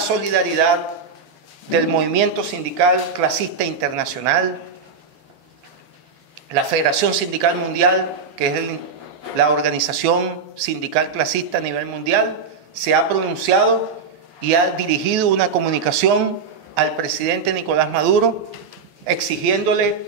solidaridad del movimiento sindical clasista internacional, la Federación Sindical Mundial, que es la organización sindical clasista a nivel mundial, se ha pronunciado y ha dirigido una comunicación al presidente Nicolás Maduro exigiéndole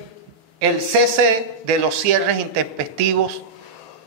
el cese de los cierres intempestivos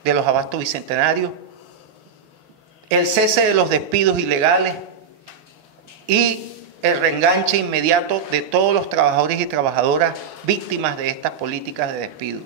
de los abastos bicentenarios, el cese de los despidos ilegales y el reenganche inmediato de todos los trabajadores y trabajadoras víctimas de estas políticas de despido.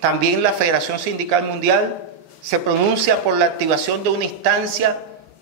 También la Federación Sindical Mundial se pronuncia por la activación de una instancia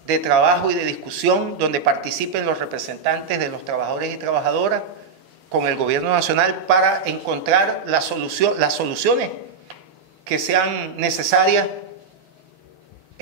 de trabajo y de discusión donde participen los representantes de los trabajadores y trabajadoras con el gobierno nacional para encontrar las soluciones que sean necesarias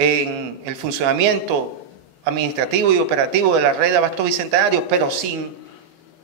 en el funcionamiento administrativo y operativo de la red de abasto bicentenario, pero sin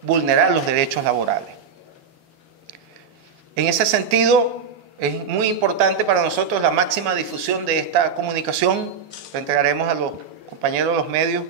vulnerar los derechos laborales. En ese sentido, es muy importante para nosotros la máxima difusión de esta comunicación. Lo entregaremos a los compañeros de los medios.